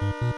Bye.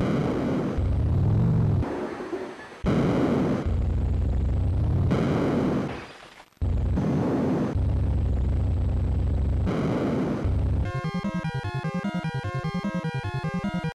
you